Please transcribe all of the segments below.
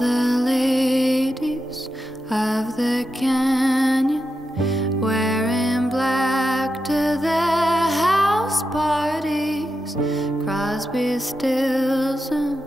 the ladies of the canyon wearing black to their house parties. Crosby, Stills, and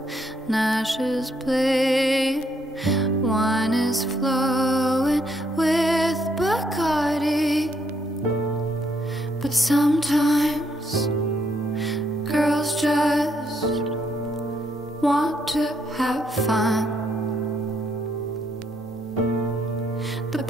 Nash is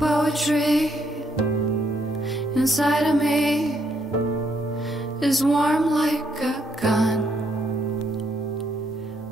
poetry inside of me is warm like a gun.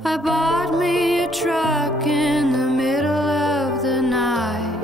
I bought me a truck in the middle of the night.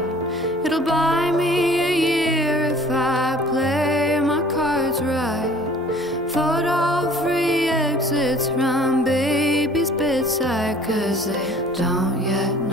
It'll buy me a year if I play my cards right. Photo free exits from baby's bedside, cause they don't yet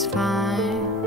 is fine.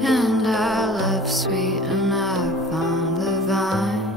And I love sweet enough on the vine.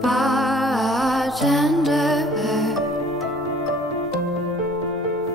Bartender,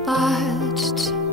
bartender.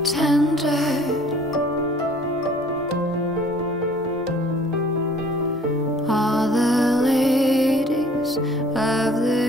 All the ladies of the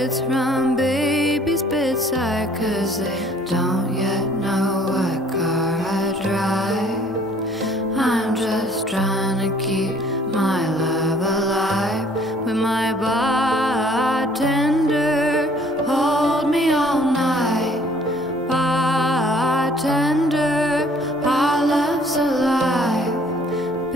exits from baby's bedside, cause they don't yet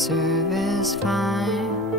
serve is fine.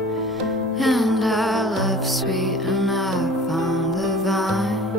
And our love sweet enough on the vine.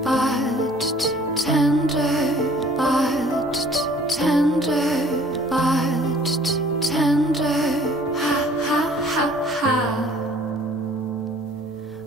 But tender, but tender, but tender. Ha ha ha ha.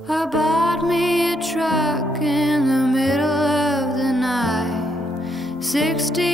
I bought me a truck in the middle of the night. 60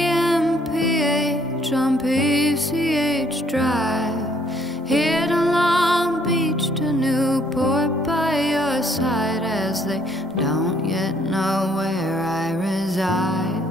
don't yet know where I reside.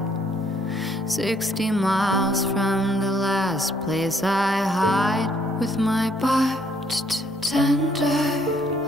60 miles from the last place I hide with my bartender.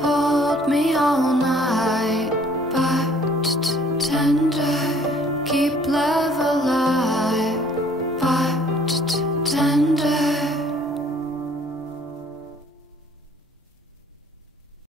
Hold me night.